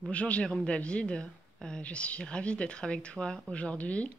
Bonjour Jérôme David, Euh, je suis ravie d'être avec toi aujourd'hui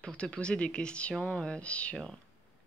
pour te poser des questions euh, sur,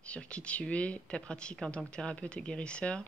sur qui tu es, ta pratique en tant que thérapeute et guérisseur,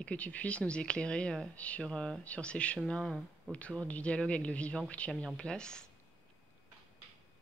et que tu puisses nous éclairer euh, sur, sur ces chemins autour du dialogue avec le vivant que tu as mis en place.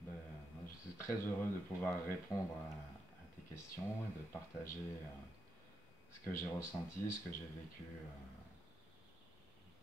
Ben, je suis très heureux de pouvoir répondre à, tes questions et de partager ce que j'ai ressenti, ce que j'ai vécu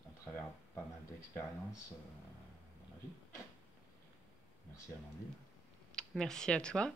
à travers pas mal d'expériences euh, dans ma vie. Merci Amandine. Merci à toi.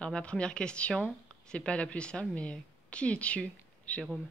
Alors ma première question, c'est pas la plus simple, mais qui es-tu, Jérôme?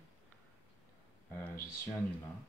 Euh, je suis un humain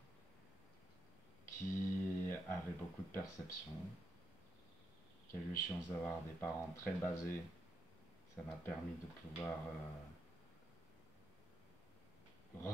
qui avait beaucoup de perceptions, qui a eu la chance d'avoir des parents très basés. Ça m'a permis de pouvoir euh,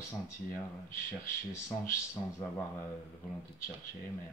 ressentir, chercher sans, sans avoir la, la volonté de chercher, mais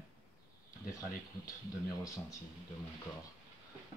d'être à l'écoute de mes ressentis, de mon corps,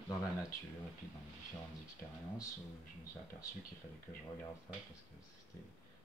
dans la nature et puis dans différentes expériences où je me suis aperçu qu'il fallait que je regarde ça parce que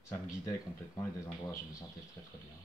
ça me guidait complètement et des endroits où je me sentais très très bien.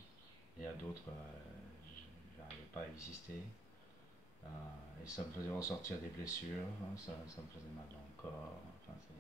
Et à d'autres, euh, je n'arrivais pas à exister. Euh, et ça me faisait ressortir des blessures, hein, ça me faisait mal dans le corps. Enfin, c'est-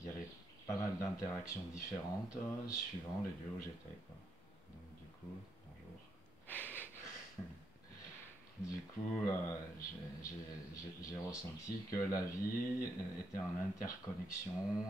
il y avait pas mal d'interactions différentes euh, suivant les lieux où j'étais. Donc du coup, bonjour. Du coup, euh, j'ai ressenti que la vie était en interconnexion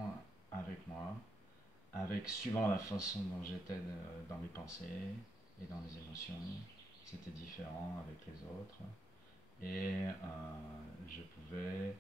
avec moi, avec suivant la façon dont j'étais de- dans mes pensées et dans mes émotions, c'était différent avec les autres. Et euh, je pouvais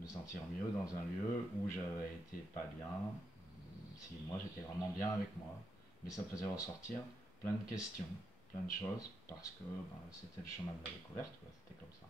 me sentir mieux dans un lieu où j'avais été pas bien, si moi j'étais vraiment bien avec moi. Mais ça me faisait ressortir plein de questions, plein de choses, parce que ben, c'était le chemin de la découverte. C'était comme ça.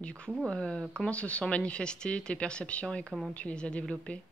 Du coup, euh, comment se sont manifestées tes perceptions et comment tu les as développées?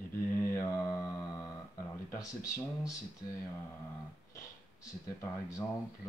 Eh bien, euh, alors les perceptions, c'était euh, c'était par exemple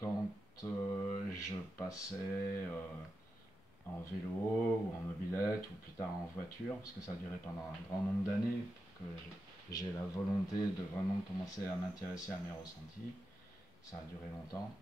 quand je passais euh, en vélo ou en mobilette ou plus tard en voiture, parce que ça a duré pendant un grand nombre d'années, que j'ai la volonté de vraiment commencer à m'intéresser à mes ressentis. Ça a duré longtemps.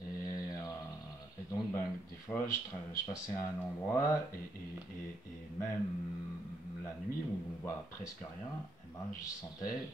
Et, euh, donc, ben, des fois, je, passais à un endroit et même la nuit où on voit presque rien, eh ben, je sentais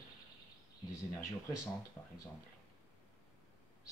des énergies oppressantes, par exemple.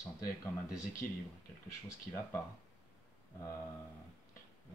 Sentais comme un déséquilibre, quelque chose qui ne va pas. Euh,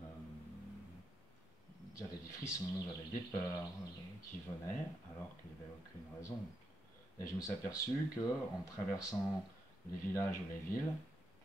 euh, j'avais des frissons, j'avais des peurs euh, qui venaient alors qu'il n'y avait aucune raison. Et je me suis aperçu que en traversant les villages ou les villes,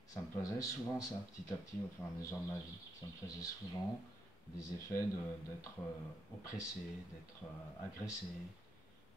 ça me faisait souvent ça, petit à petit, au fur et à mesure de ma vie. Ça me faisait souvent des effets d'être oppressé, d'être agressé.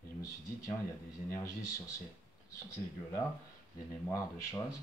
Et je me suis dit, tiens, il y a des énergies sur ces, sur ces lieux-là, des mémoires de choses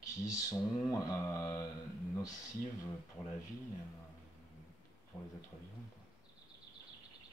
qui sont euh, nocives pour la vie, euh, pour les êtres vivants. quoi.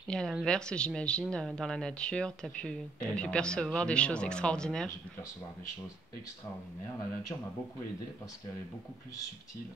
Et à l'inverse, j'imagine, euh, dans la nature, tu as pu, percevoir des choses extraordinaires. j'ai pu percevoir des choses extraordinaires. La nature m'a beaucoup aidé parce qu'elle est beaucoup plus subtile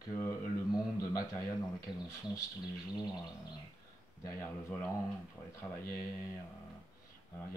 que le monde matériel dans lequel on fonce tous les jours euh, derrière le volant pour aller travailler. euh.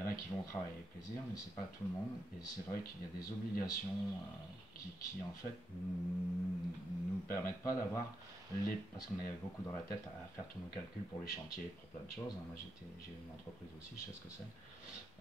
Y en a qui vont travailler avec plaisir, mais c'est pas tout le monde. Et c'est vrai qu'il y a des obligations euh, qui, qui, en fait, n- nous permettent pas d'avoir les... Parce qu'on avait beaucoup dans la tête à faire tous nos calculs pour les chantiers, pour plein de choses. hein. Moi, j'ai une entreprise aussi, je sais ce que c'est.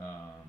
Euh,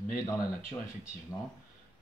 mais dans la nature, effectivement,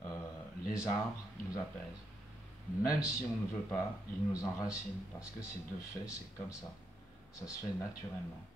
euh, les arbres nous apaisent. Même si on ne veut pas, ils nous enracinent parce que c'est de fait, c'est comme ça. Ça se fait naturellement.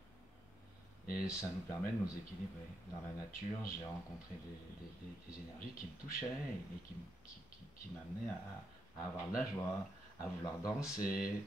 Et ça nous permet de nous équilibrer. Dans la nature, j'ai rencontré des, des- des- des énergies qui me touchaient et qui, qui, qui- qui m'amenaient à, à avoir de la joie, à vouloir danser,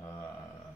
euh,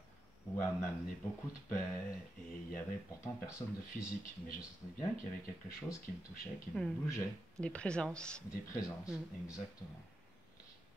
ou à m'amener beaucoup de paix. Et il y avait pourtant personne de physique. Mais je sentais bien qu'il y avait quelque chose qui me touchait, qui me Hmm. bougeait. Des présences. Des présences, Mm. exactement.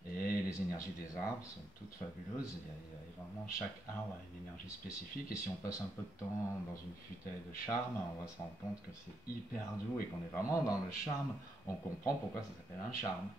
Et les énergies des arbres sont toutes fabuleuses. Il y a, vraiment chaque arbre a une énergie spécifique. Et si on passe un peu de temps dans une futaie de charme, on va se rendre compte que c'est hyper doux et qu'on est vraiment dans le charme. On comprend pourquoi ça s'appelle un charme.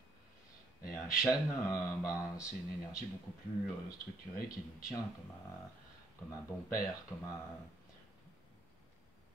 Et un chêne, euh, ben, c'est une énergie beaucoup plus euh, structurée qui nous tient comme un, comme un bon père, comme un,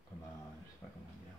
comme un, je sais pas comment dire,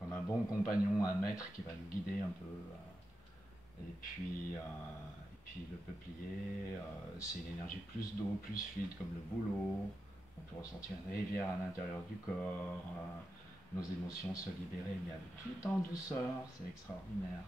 un bon compagnon, un maître qui va nous guider un peu. euh, et puis, euh, et puis le peuplier, euh, c'est une énergie plus d'eau, plus fluide, comme le boulot. On peut ressentir une rivière à l'intérieur du corps, euh, nos émotions se libérer, mais avec tout en douceur, c'est extraordinaire.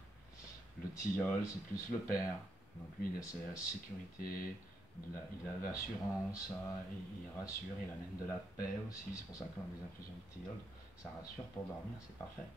Le tilleul, c'est plus le père. Donc lui, il a la sécurité, il a l'assurance, il, rassure, il amène de la paix aussi. C'est pour ça que les infusions de tilleul, ça rassure pour dormir, c'est parfait.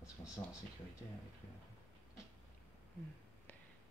Parce qu'on se sent en sécurité avec lui.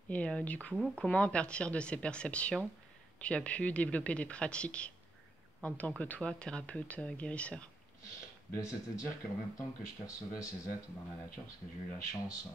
Et euh, du coup, comment à partir de ces perceptions, tu as pu développer des pratiques en tant que toi, thérapeute euh, guérisseur? Mais c'est-à-dire qu'en même temps que je percevais ces êtres dans la nature, parce que j'ai eu la chance, euh,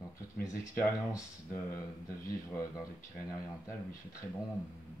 dans toutes mes expériences, de, de vivre dans les Pyrénées-Orientales où il fait très bon,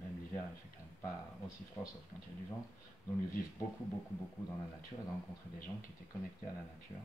même l'hiver il fait quand même pas aussi froid sauf quand il y a du vent. Donc de vivre beaucoup, beaucoup, beaucoup dans la nature et de rencontrer des gens qui étaient connectés à la nature,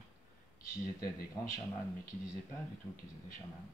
qui étaient des grands chamans, mais qui disaient pas du tout qu'ils étaient chamans,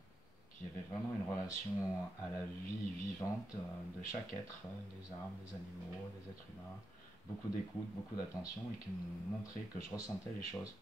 qui avaient vraiment une relation à la vie vivante euh, de chaque être, euh, les arbres, les animaux, les êtres humains, beaucoup d'écoute, beaucoup d'attention et qui me montraient que je ressentais les choses.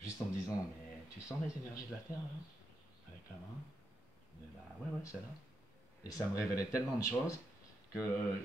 Juste en me disant, mais tu sens les énergies de la Terre là Avec la main? Et bah, Ouais, ouais, c'est là. Et ça me révélait tellement de choses que euh,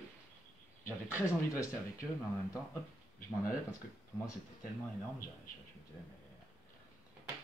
j'avais très envie de rester avec eux, mais en même temps, hop, je m'en allais parce que pour moi c'était tellement énorme je me disais, mais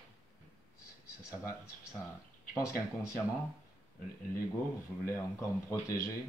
c'est- je pense qu'inconsciemment, l'ego voulait encore me protéger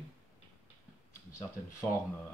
d'une certaine forme. euh,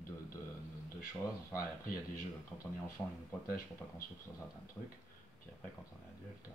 de, choses. Enfin, après, il y a des jeux. Quand on est enfant, ils nous protègent pour pas qu'on souffre sur certains trucs. Puis après, quand on est adulte, euh,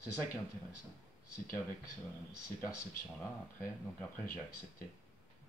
c'est ça qui est intéressant. C'est qu'avec ces perceptions-là, après, donc après, j'ai accepté.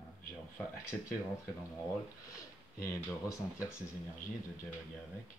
hein. j'ai enfin accepté de rentrer dans mon rôle et de ressentir ces énergies de dialoguer avec.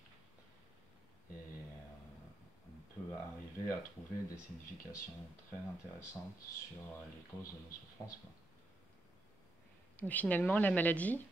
Euh, peut arriver à trouver des significations très intéressantes sur les causes de nos souffrances. Quoi. Finalement, la maladie,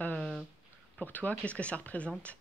euh, pour toi, qu'est-ce que ça représente?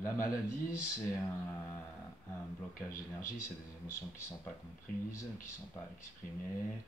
La maladie, c'est un, un blocage d'énergie, c'est des émotions qui ne sont pas comprises, qui ne sont pas exprimées,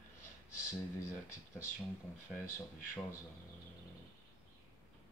c'est des acceptations qu'on fait sur des choses euh,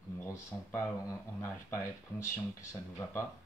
qu'on ne ressent pas, on on n'arrive pas à être conscient que ça ne nous va pas,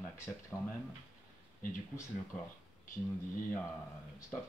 on accepte quand même, et du coup c'est le corps qui nous dit euh, stop,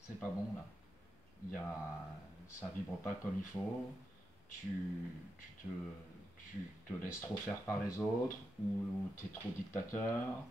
c'est pas bon là, il y a, ça vibre pas comme il faut, tu, tu te, tu te laisses trop faire par les autres, ou, tu es trop dictateur,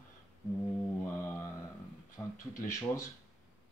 ou euh, enfin toutes les choses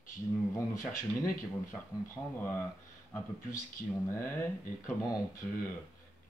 qui nous, vont nous faire cheminer, qui vont nous faire comprendre euh, un peu plus qui on est et comment on peut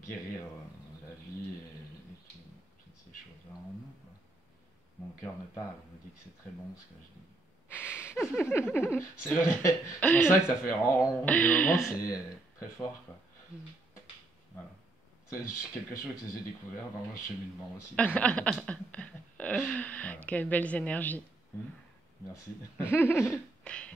guérir la vie et, et tout- toutes ces choses-là en nous. Mon cœur me parle, il me dit que c'est très bon ce que je dis. c'est vrai, c'est pour ça que ça fait rond, du moment c'est euh, très fort. Quoi. Mm. Voilà. C'est quelque chose que j'ai découvert dans mon cheminement aussi. Voilà. Quelles belles énergies. Hmm, Merci.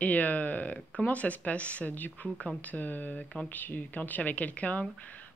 Et euh, comment ça se passe du coup quand, euh, quand tu, quand tu es avec quelqu'un?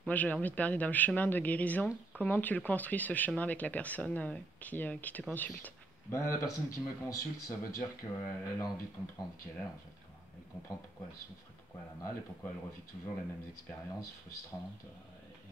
Moi, j'ai envie de parler d'un chemin de guérison. Comment tu le construis, ce chemin, avec la personne euh, qui, euh, qui te consulte? Ben, la personne qui me consulte, ça veut dire qu'elle a envie de comprendre qui elle est en fait. Elle comprend pourquoi elle souffre et pourquoi elle a mal et pourquoi elle revit toujours les mêmes expériences frustrantes euh,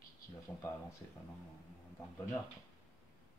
qui, qui la font pas avancer vraiment dans, le bonheur,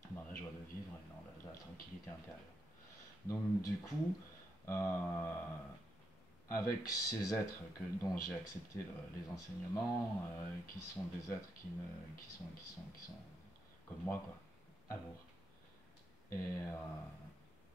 dans la joie de vivre et dans la, tranquillité intérieure. Donc du coup, avec ces êtres que, dont j'ai accepté le- les enseignements, euh, qui sont des êtres qui, qui, sont, qui, sont, qui sont comme moi, quoi, amour. Et euh,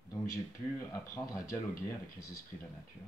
donc j'ai pu apprendre à dialoguer avec les esprits de la nature.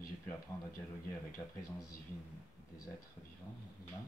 J'ai pu apprendre à dialoguer avec la présence divine des êtres vivants, humains,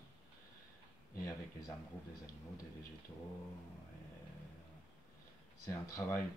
et avec les âmes groupes des animaux, des végétaux. euh, C'est un travail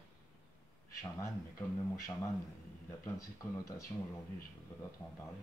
chaman, mais comme le mot chaman, il a plein de ses connotations aujourd'hui, je ne veux pas trop en parler.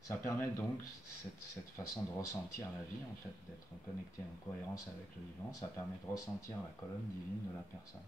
Ça permet donc cette, cette façon de ressentir la vie, en fait, d'être connecté en cohérence avec le vivant. Ça permet de ressentir la colonne divine de la personne,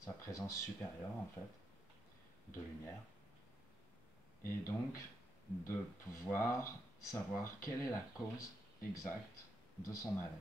sa présence supérieure, en fait, de lumière. Et donc de pouvoir savoir quelle est la cause exacte de son mal-être.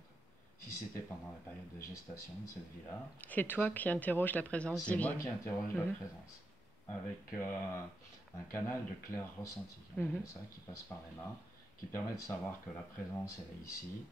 Si c'était pendant la période de gestation de cette vie-là, C'est toi qui interroges la présence c'est moi divine. qui interroge la Mhm. présence. Avec euh, un canal de clair ressenti, Mhm. appelle ça, qui passe par les mains, qui permet de savoir que la présence elle est ici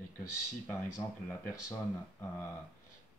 Et que si par exemple la personne euh,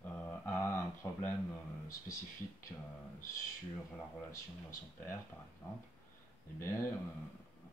euh, a un problème spécifique sur la relation à son père, par exemple, eh bien,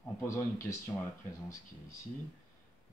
en posant une question à la présence qui est ici,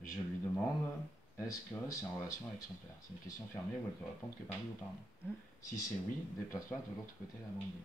je lui demande est-ce que c'est en relation avec son père? C'est une question fermée où elle peut répondre que par oui ou par non. Mm. Si c'est oui, déplace-toi de l'autre côté de la mandibule,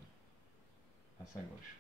à sa gauche.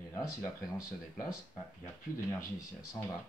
Et là, si la présence se déplace, bah, il n'y a plus d'énergie ici, elle s'en va.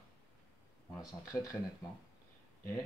On la sent très très nettement. Et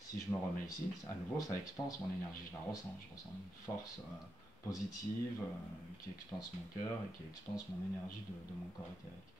si je me remets ici, à nouveau, ça expanse mon énergie, je la ressens. Je ressens une force euh, positive euh, qui expanse mon cœur et qui expanse mon énergie de, mon corps éthérique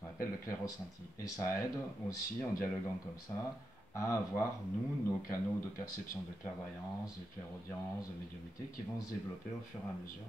qu'on appelle le clair ressenti. Et ça aide aussi, en dialoguant comme ça, à avoir, nous, nos canaux de perception de clairvoyance, de clairaudience, de médiumité, qui vont se développer au fur et à mesure.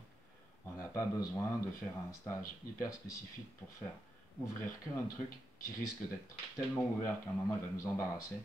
On n'a pas besoin de faire un stage hyper spécifique pour faire ouvrir qu'un truc qui risque d'être tellement ouvert qu'à un moment il va nous embarrasser.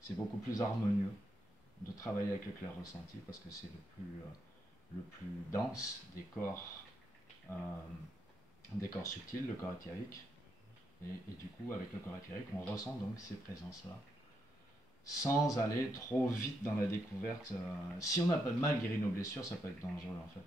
C'est beaucoup plus harmonieux de travailler avec le clair ressenti parce que c'est le plus, euh, dense des corps, euh, des corps subtils, le corps éthérique, et, du coup, avec le corps éthérique, on ressent donc ces présences-là, sans aller trop vite dans la découverte. Euh, si on n'a pas de mal guéri nos blessures, ça peut être dangereux en fait,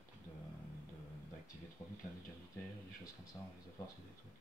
la médiumnité, des choses comme ça, on les a forcés des trucs.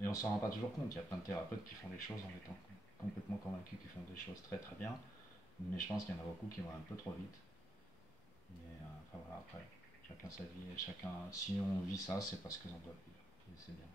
Et on s'en rend pas toujours compte. Il y a plein de thérapeutes qui font des choses en étant complètement convaincus qu'ils font des choses très très bien, mais je pense qu'il y en a beaucoup qui vont un peu trop vite. Mais euh, enfin voilà, après, chacun sa vie et chacun, si on vit ça, c'est parce que on doit vivre. C'est bien.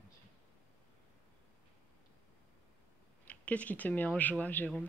Qu'est-ce qui te met en joie, Jérôme?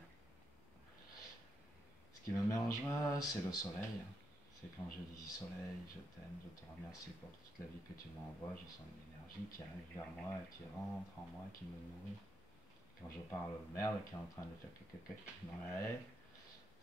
Ce qui me met en joie, c'est le soleil. C'est quand je dis soleil, je t'aime, je te remercie pour toute la vie que tu m'envoies. Je sens une énergie qui arrive vers moi, qui rentre en moi, qui me nourrit. Quand je parle au merle qui est en train de faire quelque chose dans la haie,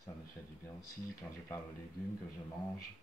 ça me fait du bien aussi. Quand je parle aux légumes que je mange,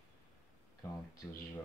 quand je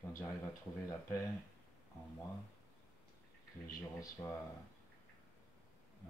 quand j'arrive à trouver la paix en moi, que je reçois, euh,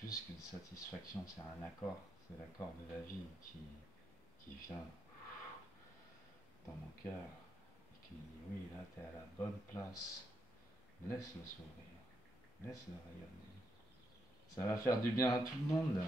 plus qu'une satisfaction, c'est un accord, c'est l'accord de la vie qui, qui vient dans mon cœur et qui me dit oui, là tu es à la bonne place, laisse-le s'ouvrir, laisse-le rayonner. Ça va faire du bien à tout le monde.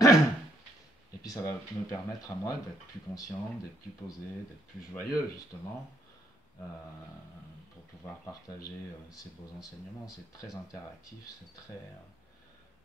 Et puis ça va me permettre à moi d'être plus conscient, d'être plus posé, d'être plus joyeux justement, euh, pour pouvoir partager euh, ces beaux enseignements. C'est très interactif, c'est très. Euh,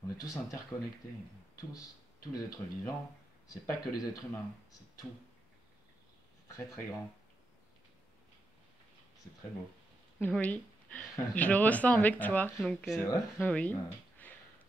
on est tous interconnectés, tous, tous les êtres vivants. C'est pas que les êtres humains, c'est tout. Très très grand. C'est très beau. Oui, je le ressens avec toi. Donc, c'est vrai Oui.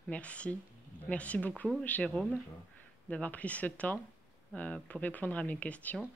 Merci. Ben, Merci beaucoup, Jérôme, d'avoir pris ce temps pour répondre à mes questions.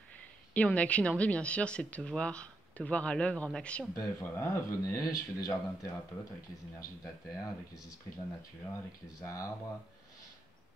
Et on n'a qu'une envie, bien sûr, c'est de te voir voir à l'œuvre en action. Ben voilà, venez, je fais des jardins thérapeutes avec les énergies de la terre, avec les esprits de la nature, avec les arbres,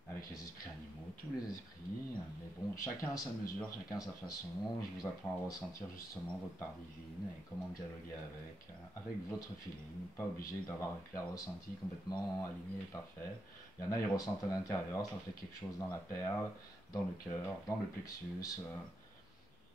avec les esprits animaux, tous les esprits. Mais bon, chacun à sa mesure, chacun à sa façon. Je vous apprends à ressentir justement votre part divine et comment dialoguer avec, euh, avec votre feeling. Pas obligé d'avoir un clair ressenti complètement aligné et parfait. Il y en a, ils ressentent à l'intérieur, ça fait quelque chose dans la perle, dans le cœur, dans le plexus. Euh,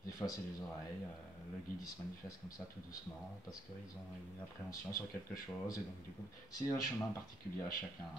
des fois, c'est les oreilles. Euh, le guide, il se manifeste comme ça tout doucement parce qu'ils ont une appréhension sur quelque chose. Et donc, du coup, c'est un chemin particulier à chacun.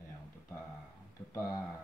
Et on peut pas, on peut pas.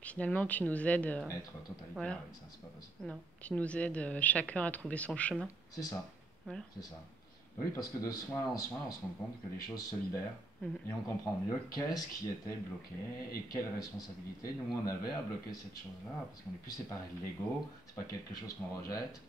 Finalement, tu nous aides. Euh, être totalitaire avec ça, c'est pas possible. Non, tu nous aides euh, chacun à trouver son chemin. C'est ça. Voilà. C'est ça. Oui, parce que de soin en soin, on se rend compte que les choses se libèrent mhm. et on comprend mieux qu'est-ce qui était bloqué et quelle responsabilité nous on avait à bloquer cette chose-là, parce qu'on est plus séparé de l'ego, c'est pas quelque chose qu'on rejette,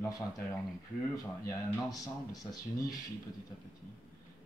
l'enfant intérieur non plus, enfin il y a un ensemble, ça s'unifie petit à petit.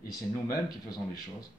Et c'est nous-mêmes qui faisons les choses,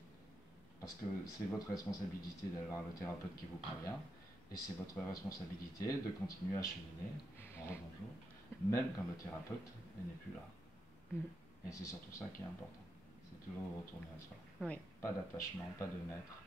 parce que c'est votre responsabilité d'avoir le thérapeute qui vous prévient, et c'est votre responsabilité de continuer à cheminer, en bonjour, même quand le thérapeute n'est plus là. Mhm. Et c'est surtout ça qui est important. C'est toujours retourner à soi. Oui. Pas d'attachement, pas de maître.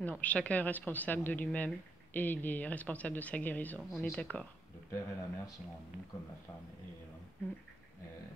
Non, chacun est responsable de lui-même et il est responsable de sa guérison. On est, d'accord. Le père et la mère sont en nous comme la femme et l'homme. Mm.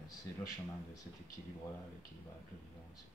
C'est le chemin de cet équilibre-là, l'équilibre avec le vivant aussi.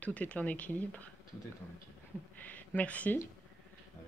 Tout est en équilibre. Tout est en équilibre. Merci.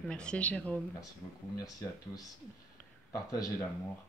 Merci Jérôme. Merci beaucoup. Merci à tous. Partagez l'amour.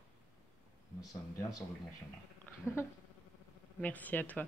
Nous sommes bien sur le bon chemin. Merci à toi.